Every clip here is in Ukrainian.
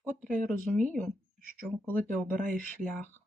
Вкотре я розумію, що коли ти обираєш шлях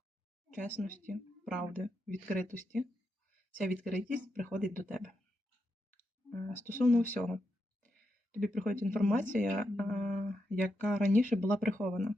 чесності, правди, відкритості, ця відкритість приходить до тебе. Е, Стосовно всього, тобі приходить інформація, яка раніше була прихована.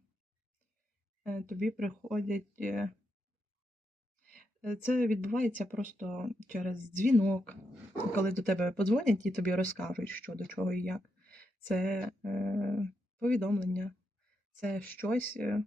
Е, Тобі приходять. е, Це відбувається просто через дзвінок, коли до тебе подзвонять і тобі розкажуть, що до чого і як. Це е, повідомлення, це щось, е,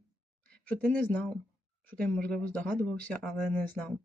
що ти не знав, що ти, можливо, здогадувався, але не знав.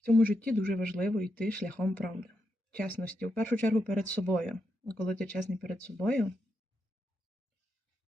В цьому житті дуже важливо йти шляхом правди, чесності, в першу чергу перед собою. Коли ти чесний перед собою,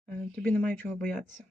е, тобі немає чого боятися.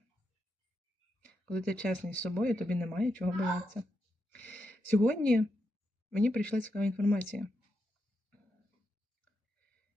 Коли ти чесний з собою, тобі немає чого боятися. Сьогодні мені прийшла цікава інформація.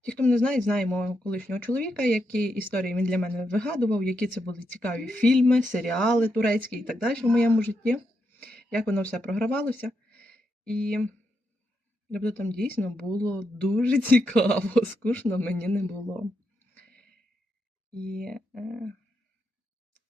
Ті, хто мене знає, знає мого колишнього чоловіка, які історії він для мене вигадував, які це були цікаві фільми, серіали турецькі і так далі в моєму житті, як воно все програвалося. І тобто там дійсно було дуже цікаво, скучно мені не було. І е,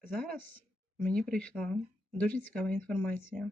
зараз мені прийшла дуже цікава інформація.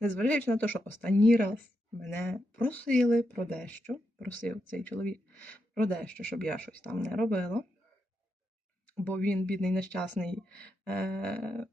Незважаючи на те, що останній раз мене просили про дещо, просив цей чоловік про дещо, щоб я щось там не робила, бо він, бідний нещасний, е-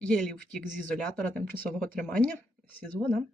єлі втік з ізолятора тимчасового тримання, СІЗО, да?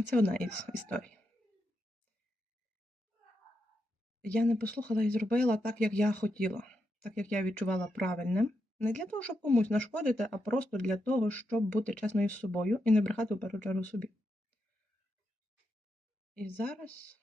Це одна із історій. Я не послухала і зробила так, як я хотіла, так як я відчувала правильним. Не для того, щоб комусь нашкодити, а просто для того, щоб бути чесною з собою і не брехати в першу чергу собі. І зараз,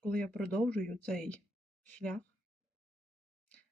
коли я продовжую цей шлях,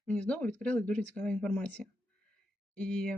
мені знову відкрили дуже цікава інформація. І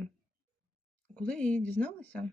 коли я її дізналася,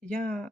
я,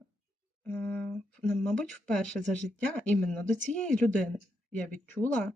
е, мабуть, вперше за життя іменно до цієї людини я відчула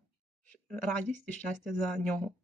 радість і щастя за нього,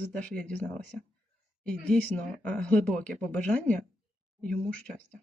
за те, що я дізналася. І дійсно е, глибоке побажання йому щастя.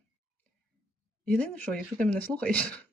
Єдине, що, якщо ти мене слухаєш,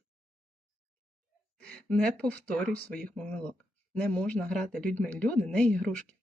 не повторюй своїх помилок. Не можна грати людьми. Люди не ігрушки.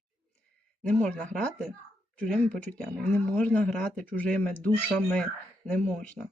Не можна грати чужими почуттями. Не можна грати чужими душами. Не можна.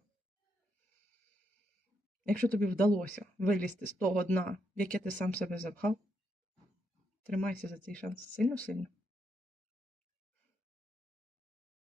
Якщо тобі вдалося вилізти з того дна, в яке ти сам себе запхав, тримайся за цей шанс сильно-сильно.